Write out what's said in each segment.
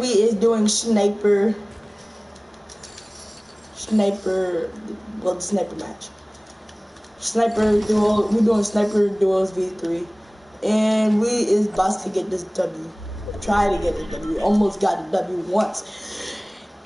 we is doing sniper, sniper, well, the sniper match. Sniper duo, we doing sniper duels V3. And we is about to get this W. Try to get a W. Almost got a W once.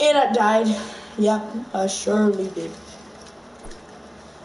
And I died. Yep, I surely did.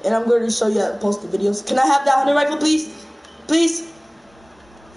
And I'm going to show you how to post the videos. Can I have that hunter rifle, please? Please?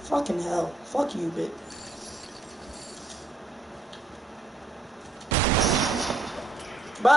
Fucking hell. Fuck you, bitch.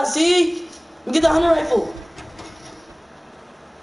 See? We get the hunter rifle.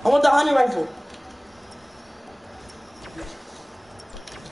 I want the hunter rifle.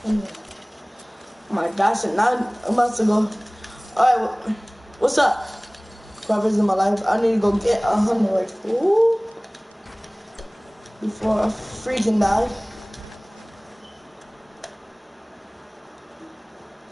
Oh my gosh, and now I'm about to go. Alright, what's up? Brothers in my life, I need to go get a hunter rifle before I freaking die.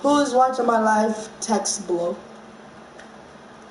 Who is watching my live? Text below.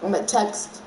I'm gonna text,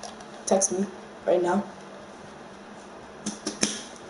text me right now.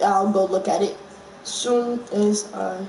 I'll go look at it. Soon as I,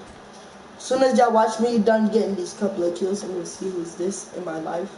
soon as y'all watch me done getting these couple of kills, I'm gonna see who's this in my life.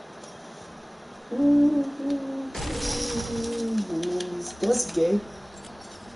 That's gay.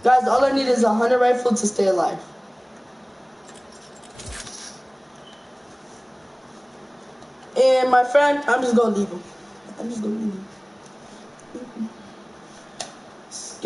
Guys, all I need is a hunter rifle to stay alive. And my friend, I'm just gonna leave him. I'm just gonna leave him.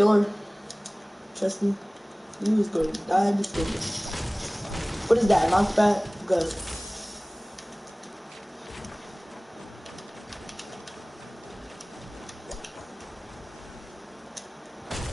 Skiller, trust me, you is gonna die before this. What is that? Not bad. Good.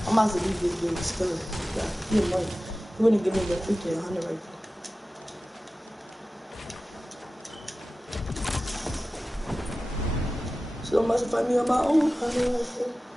I'm about to leave this dude Skiller. Yeah, he annoying. He wouldn't give me the freaking hunter rifle. So I must find me on my own rifle.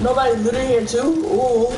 Nobody looting here too? Ooh.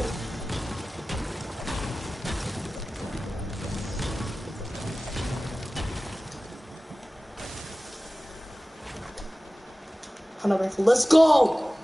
Hunter. Let's go!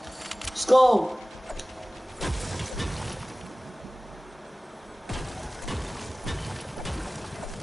Let's go!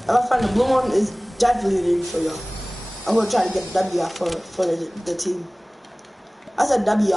If I find the blue one, it's definitely for y'all. I'm gonna try to get W for, for the, the team. I said W.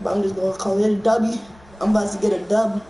But I'm just gonna call it a W. I'm about to get a dub.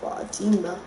For our team, bro.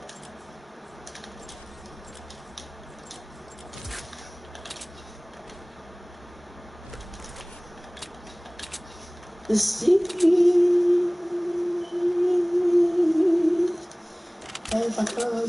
The sea.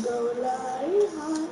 Go like high.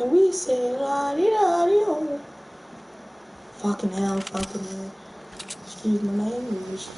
And we say la di da di ho. Fucking hell, fucking hell. Excuse my language.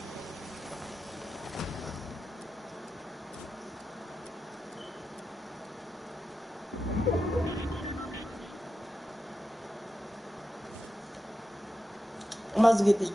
To get this!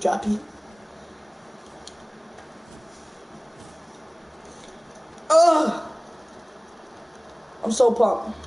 I'm so pumped.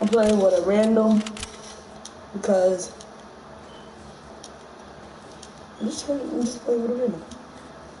I'm playing with a random because I'm just, I'm just playing with a random.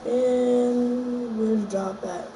And where's the drop at?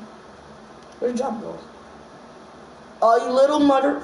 Where's the go? Oh, you little mother.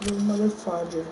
Little mother farger.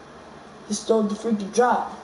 He stole the freaking drop.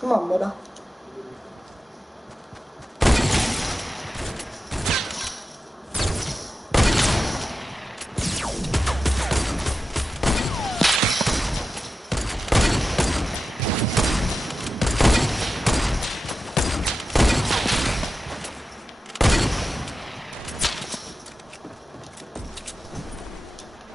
Come on, mother.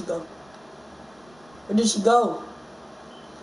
She go? Where did she go?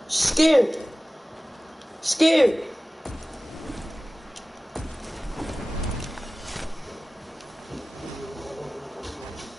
She's scared. Scared.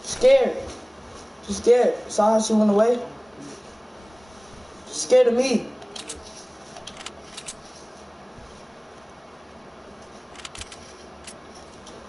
Scared. She's scared. Saw how she went away? She's scared of me.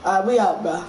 Alright, we out, bro.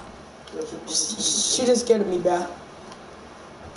She just scared of me, bro.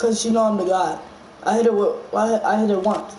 Cause she know I'm the god. I hit her with, I hit her once.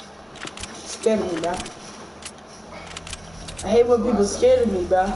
She scared of me, bro. I hate when people scared of me, bro.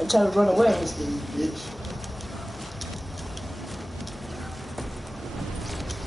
And try to run away. Bitch.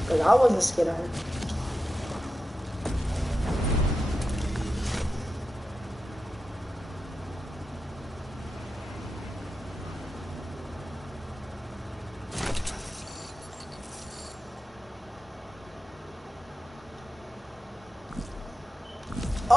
Cause I wasn't scared of her.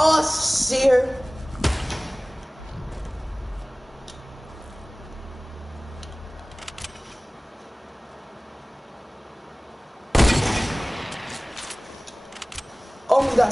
Oh, see her.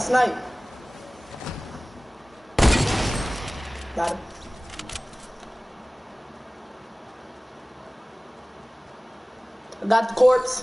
Got. Got him. I got the corpse.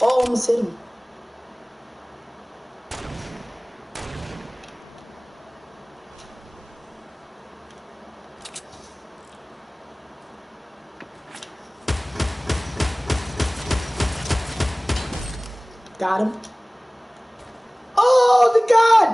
Oh, almost hit him. Got him. Oh, the God!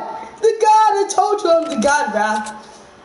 The God! I told you I'm the God, bruh.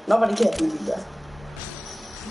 Nobody can beat me, bruh.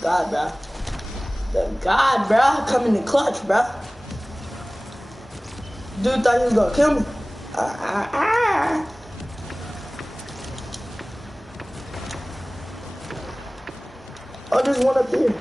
God, bruh. The God, bruh. Coming in clutch, bruh. Dude thought he was gonna kill me. Ah, ah, ah. Oh, there's one up here.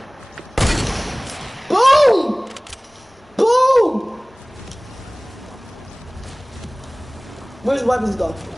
Where's weapons go?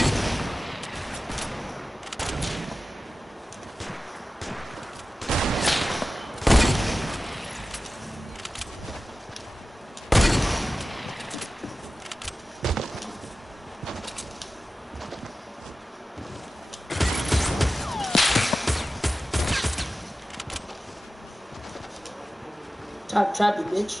Trap, trap you, bitch.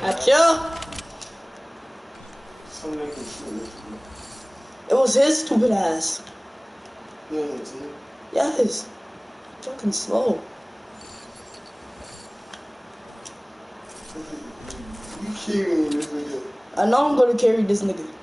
Gotcha. It was his stupid ass. Yes. Fucking slow. You carrying this nigga. I know I'm gonna carry this nigga.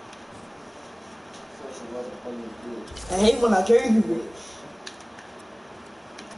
I hate when I carry people.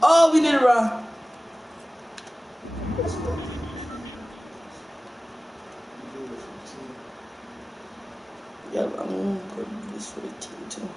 Oh, we did it wrong. Yeah, I'm gonna go this the too.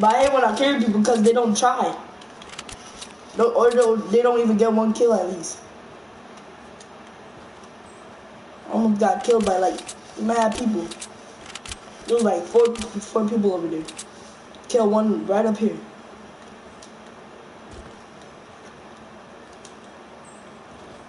But I hate when I carry people because they don't try. No, or they they don't even get one kill at least. Almost got killed by like mad people. There was like four four people over there. Kill one right up here.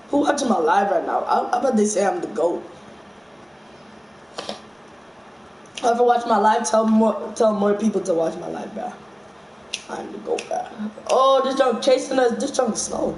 Who watching my live right now? I, I bet they say I'm the GOAT. Whoever watch my live, tell more tell more people to watch my live, bro. I'm the GOAT, bro. Oh, this junk chasing us. This junk is slow.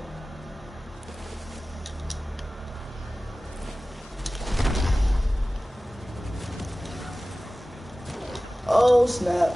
Oh snap.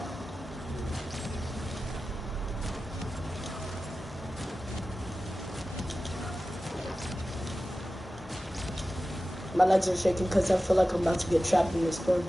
My legs are shaking because I feel like I'm about to get trapped in this bird.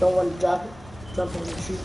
Don't want to drop it. Jump on the tree.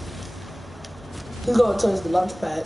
He's going towards the launch pad.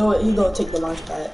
Know what? He gonna take the launch pad.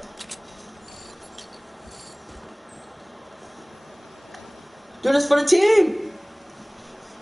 Do this for the team.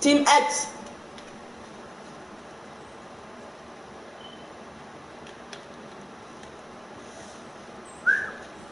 Team X.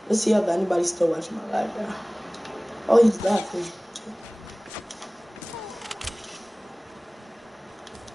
Let's see if anybody's still watching my live now. Oh, he's laughing.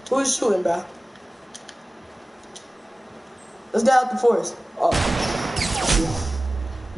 Who's shooting, bro? Let's get out the forest. Oh.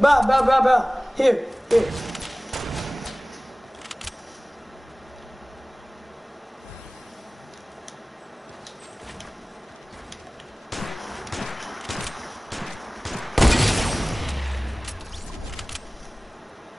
Bro, bro, bro, bro. Here, here.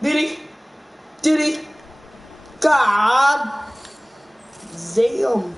Did he? Did he? God damn.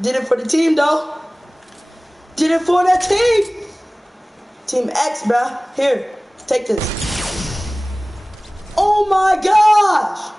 Did it for the team though. For the team. Team X, bruh. Here, take this. Oh my gosh.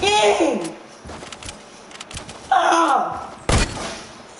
Dang. Ah.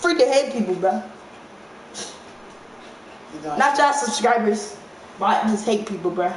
Freaking hate people, bruh. Not just subscribers, but I just hate people, bruh.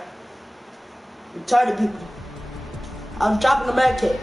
Retarded people. I was dropping the med kit.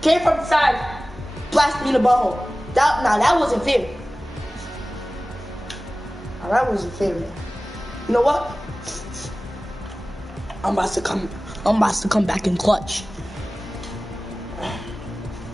Came from the side, blasted me in the butthole. That, now that wasn't fair. Now that wasn't fair. You know what? I'm about to come. I'm about to come back in clutch.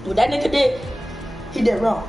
What that nigga did, he did wrong.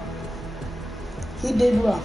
He did wrong.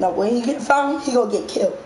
Now when he get found, he gonna get killed.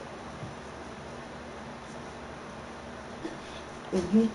hmm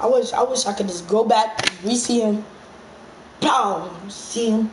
I wish I wish I could just go back, we see him, pow, see him.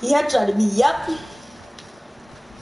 He had tried to be yep.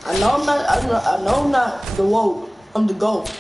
I know I'm not I know, I know I'm not the woke, I'm the goat.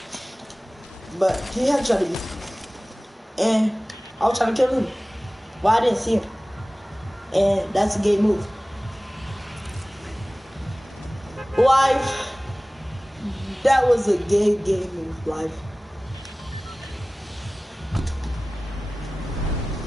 But he had tried to be. And I was trying to kill him. Why I didn't see him. And that's a gay move. Life. That was a gay, gay move, life.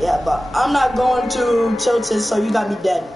Yeah, but I'm not going to Tilted, so you got me dead.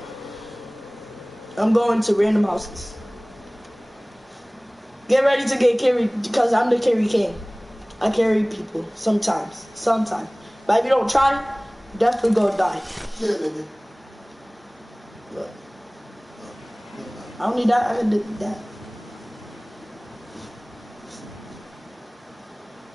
I'm going to random houses. Get ready to get carried because I'm the carry king. I carry people sometimes, sometimes. But if you don't try, you definitely gonna die. Nigga. Look, I don't need that. I can do that.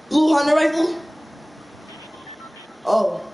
Blue hunter rifle. Oh.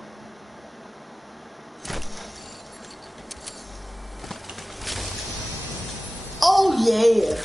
Oh yeah.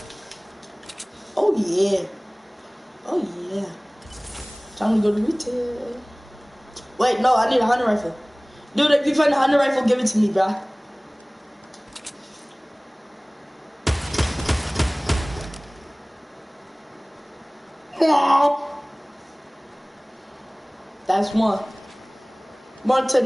Oh yeah. Oh yeah. Time to go to retail. Wait, no, I need a hunter rifle. Dude, if you find a hunter rifle, give it to me, bruh. That's one. One to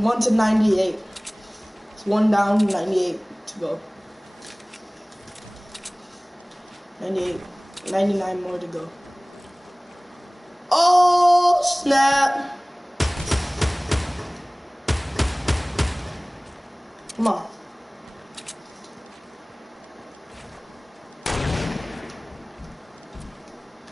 one to ninety-eight. It's one down, ninety-eight to go. 98, 99 more to go. Oh snap! Come on.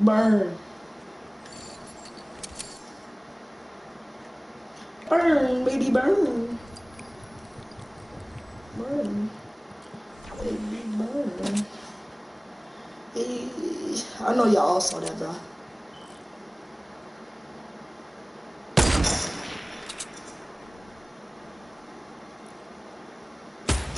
Burn baby, burn. Burn. Baby, burn. Hey, I know y'all all saw that, bro.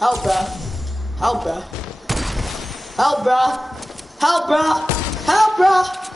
Help, bruh. Help, bruh. Help, bruh. Help, bruh. Help, bruh.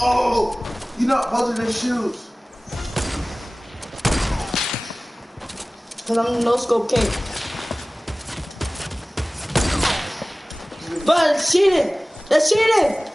Oh, you're not of their shoes. Cause I'm no scope king. But it's cheating. That's cheating.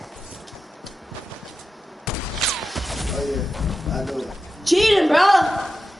Oh yeah, I know that. Cheating, bro.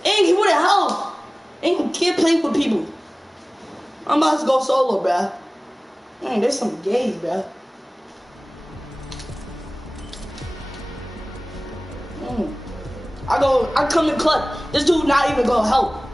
Ain't he wouldn't help. Ain't can't play with people. I'm about to solo, bro. Man, there's some gays, bro. Mm. I go, I come in clutch. This dude not even gonna help.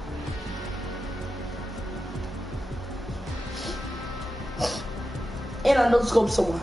And I no scope someone.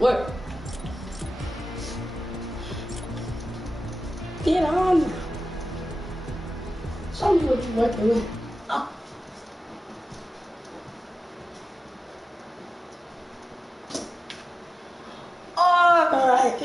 Where? Get on. Show me what you're working with. Oh. Alright.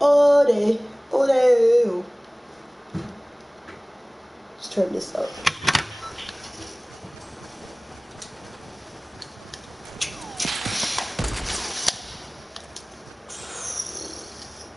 All day. All day. Let's turn this up.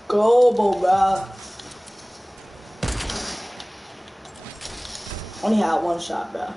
Global, bruh. Only had one shot, bruh.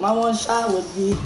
My one shot would be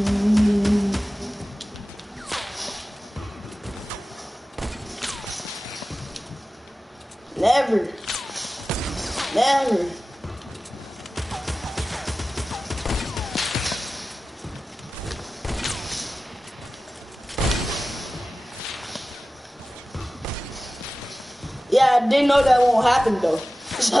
Yeah, didn't know that won't happen though. So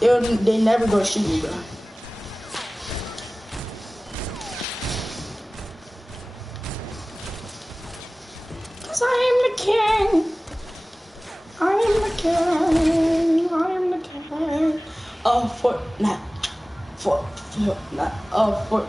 they never gonna shoot me, bro. Cause I am the king. I am the king. I am the king. Of Fortnite. For Fortnite. Of Fortnite.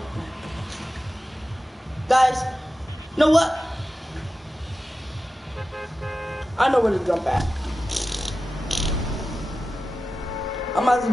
Guys, know what?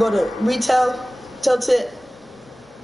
Go to retail, tilted.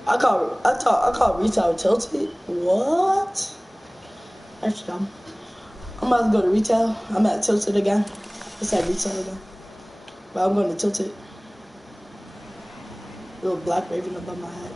I call I talk I call retail tilted. What? That's dumb. I'm about to go to retail. I'm at tilted again. It's at retail again. But I'm going to tilted. Little black raven above my head.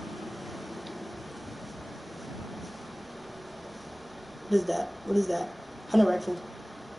What is that? What is that? Hunter rifle.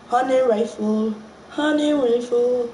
Hunting rifle, hunting rifle,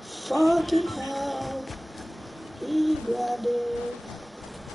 fucking hell. Grabbed it.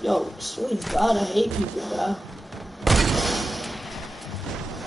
Yo, sweet God, I hate people, bro.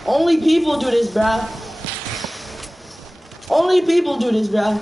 Only people do this, bro. Only people do this, bro.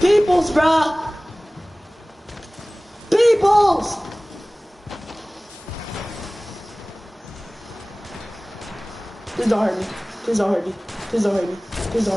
Peoples, bro. Peoples. Please don't hurt me. Please don't hurt me. Please don't hurt me. Please.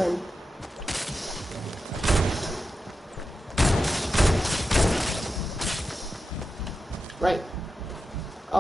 Right.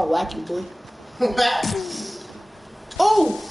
Whack you, boy. Oh!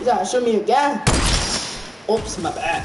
You gotta show me again. Oops, my bad.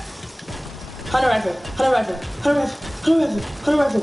Hunter rifle, hunter rifle, hunter rifle, hunter rifle, hunter rifle.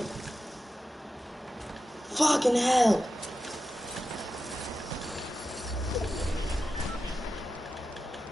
Fucking hell.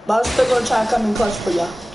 But I'm still gonna try to come in clutch for y'all. Ah, damn.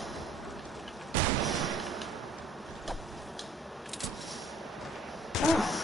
Oh,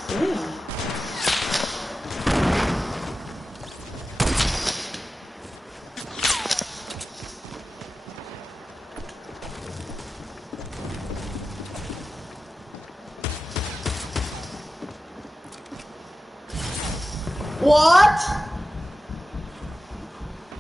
what?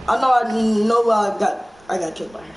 I know I know I got I got killed by her.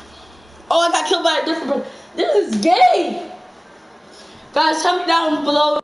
Oh, I got killed by a different person. This is gay. Guys, tell me down below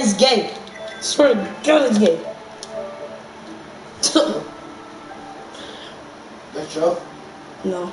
is gay. Swear to God, it's gay. That's Joe? no.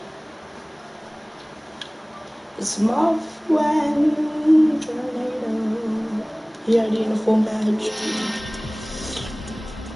It's my friend Tornado. He already in a full match.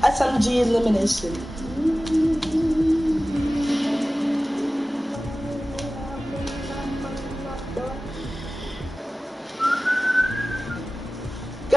SMG elimination.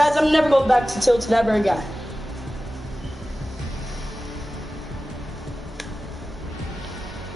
Guys, I'm never going back to Tilted ever again.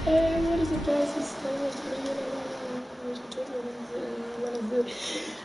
Hey, what is it, guys? It's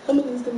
How many is the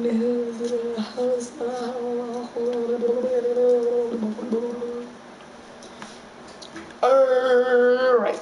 Alright.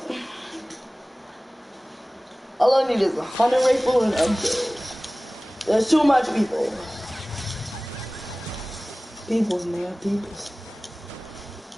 All I need is a hunting rifle and a. There's too much people. People's man, people's.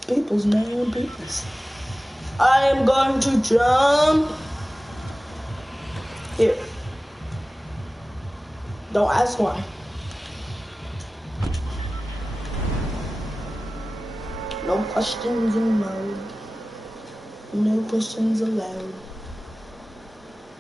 People's man, people's. I am going to jump. Here. Don't ask why. No questions allowed. No questions allowed.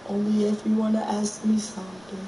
Only if you want to ask me something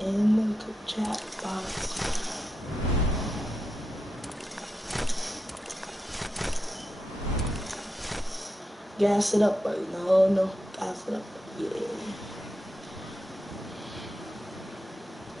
in the chat box. Gas it up, buddy. No, no. Gas it up. Yeah.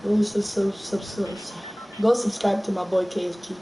Go, sub, sub, sub, sub, Go subscribe to my boy KSG.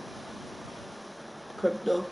Crypto.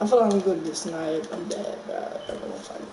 I feel I'm good this night. I'm dead, bro. I don't know if I'm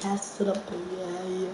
Cast it up, yeah, yeah.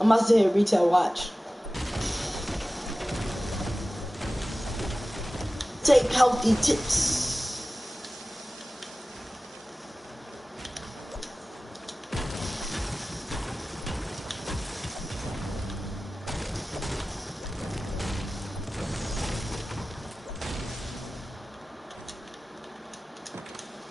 I'm about to hit retail watch. Take healthy tips.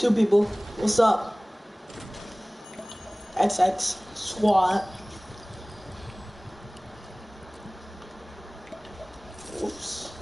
Two people. What's up? XX squad. Oops.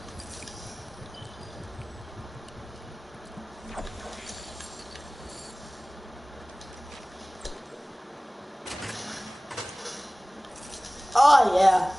Oh yeah.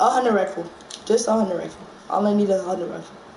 A hunter rifle. Just a hunter rifle. All I need is a hunter rifle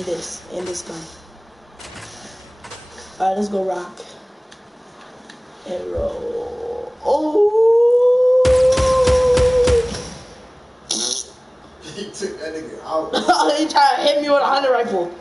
and this, and this gun. Alright, let's go rock. And roll. Oh! he took that nigga out. he tried to hit me with a hunting rifle.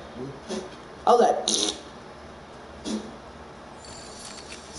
I was like,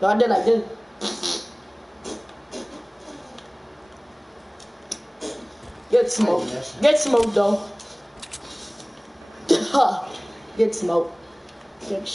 No, I did like this. Get smoked. Get smoked though. Get smoked. Get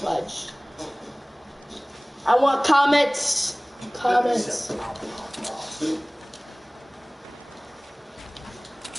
fudge. I want comments. Comments.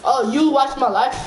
Oh, you watch my life?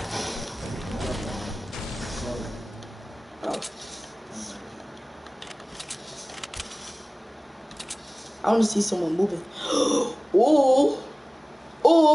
I want to see someone moving. Ooh.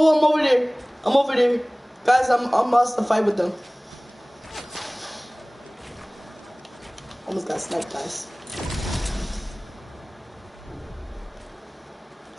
Oh, I'm over there. I'm over there. Guys, I'm, I'm about to fight with them. Almost got sniped, guys.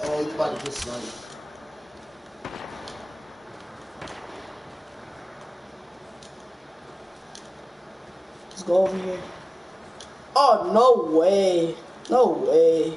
Oh, you about to get sniped. Let's go over here. Oh, no way. No way.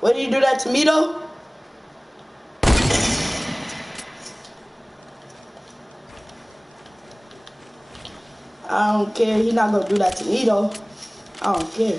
Why did you do that to me, though? I don't care. He's not gonna do that to me though. I don't care.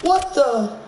What the?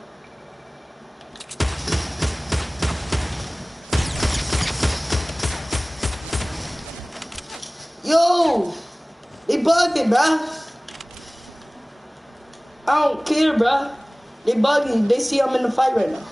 Yo, they bugging, bruh. I don't care, bruh. They bugging. They see I'm in the fight right now.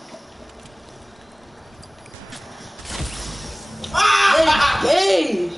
Hey, hey.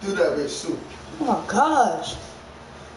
Do that bitch too. Oh my gosh.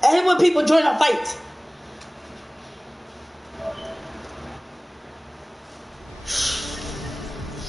I hate when people join our fight.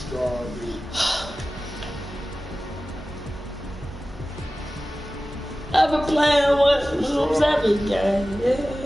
I've been playing with Zoom Savage gang. Yeah.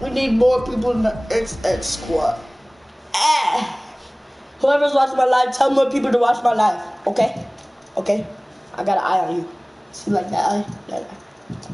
We need more people in the XX squad. Whoever's watching my live, tell more people to watch my live. Okay? Okay? I got an eye on you. See like that eye? That eye.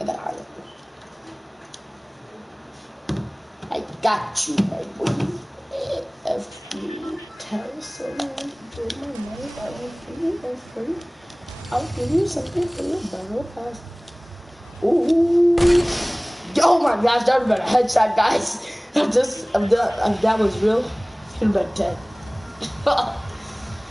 I got an eye on you. I got you, my boy. If you tell someone to do my life, I will give you for free. I'll give you something for your battle pass. Ooh. Oh my gosh, that was a headshot, guys. If this, if that, if that was real, it's been about 10.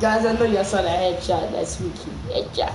guys, I know y'all saw that headshot. That's cute headshot.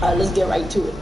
Alright, let's get right to it.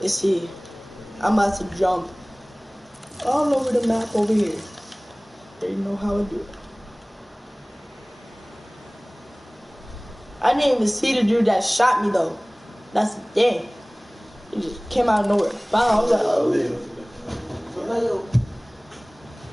Let's see. I'm about to jump all over the map over here. They know how to do it. I didn't even see the dude that shot me though. That's thing. He just came out of nowhere. Wow, I was like, oh.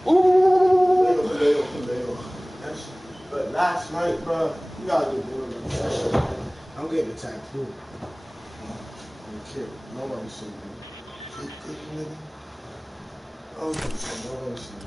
Ooh. But last night, bro, you gotta get that. I'm getting attacked too. I'm kidding. Nobody see me. Fake dick, nigga. Oh, nobody see me.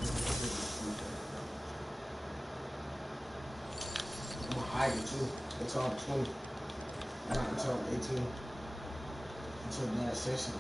I'm gonna hide it too until I'm 20. Not until I'm 18. Until that session.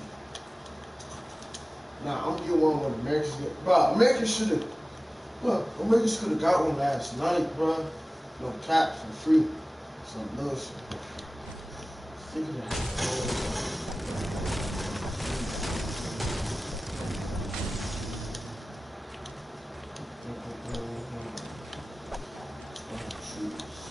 Nah, I'm gonna get one when Americans get. Bro, Americans should have. Look, Americans could have got one last night, bro. No cap for free. Some bullshit. Figure that.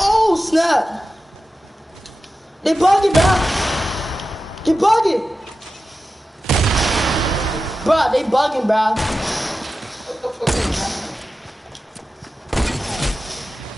Oh snap! They bugging, bro. They bugging. Bro, bro.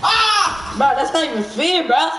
Ah! Bro, that's not even fair, bro.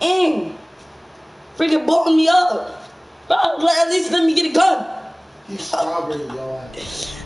Ing. Freaking blowing me up. Bro, at least let me get a gun. He's strawberry, yo.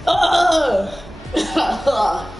Uh,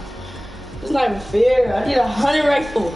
it's not even fair. I need a hunting rifle.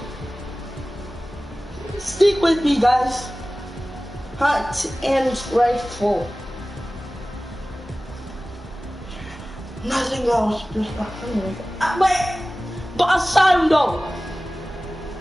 Stick with me, guys. Hunt and rifle. Nothing else. Just a rifle. Ah, Wait, but I shot him though,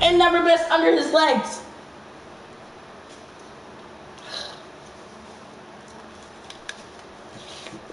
and never missed under his legs.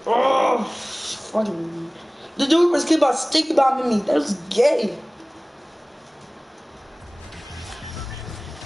Oh, fucking. The dude was keep on stick bombing me. That was gay.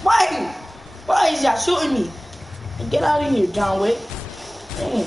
Why? Why is y'all shooting me? Get out of here, John Wick. Damn.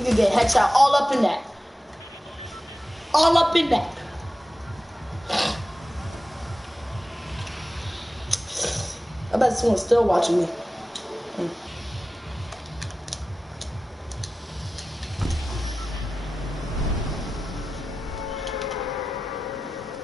You can get headshot all up in that. All up in that. I bet someone's still watching me.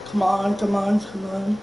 Come on, come on, come on.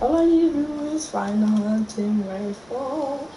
All I need to do is find a hunting rifle.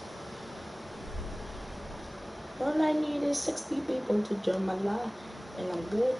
All I need is 60 people to join my life. And I'm good.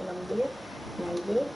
And I'm good. And I'm good.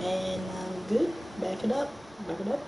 And I'm good. Back it up. Back it up.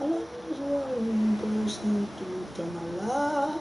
All I need is one person to join my life.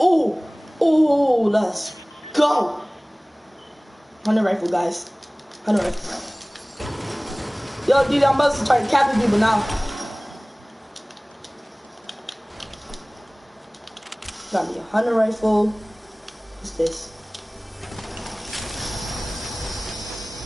Oh, oh, let's go. Hunter rifle, guys. Hunter rifle. Yo, dude, I'm about to start capping people now. Got me a hunter rifle. What's this?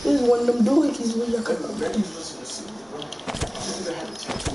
This is one of them doohickeys where can Ready? Listen to see, bro. This nigga had a tattoo.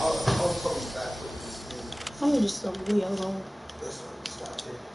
I'll, I'll call you back with this thing. I'm gonna just stop way alone. That's not stop there.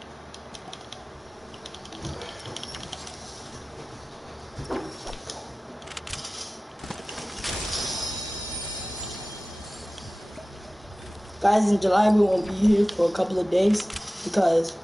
Guys, in July we won't be here for a couple of days because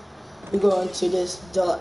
we're going to this we're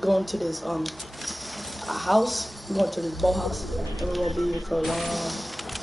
going to this um house. We're going to this boat house, and we won't be here for a long,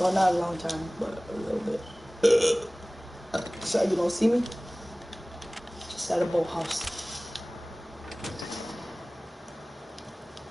well not a long time, but a little bit. So you don't see me? Just at a boat house.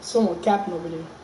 Someone capping over there.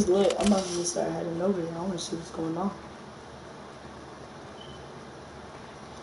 It's lit. I'm about to start heading over there. I want to see what's going on.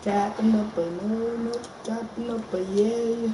Capping up a no, no, capping up a yeah.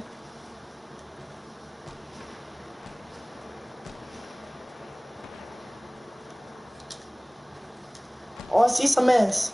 Oh, I see some ants.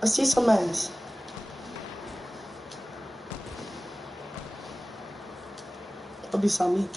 I see some ants. Oh, be some me.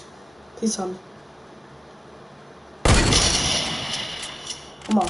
Please some me. Come on.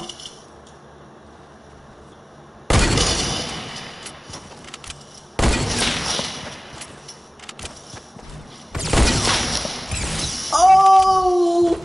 Oh!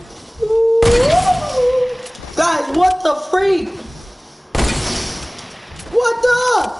Guys, what the freak? What the?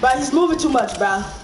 Bruh, he's moving too much, bruh.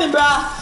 Bruh. Bruh,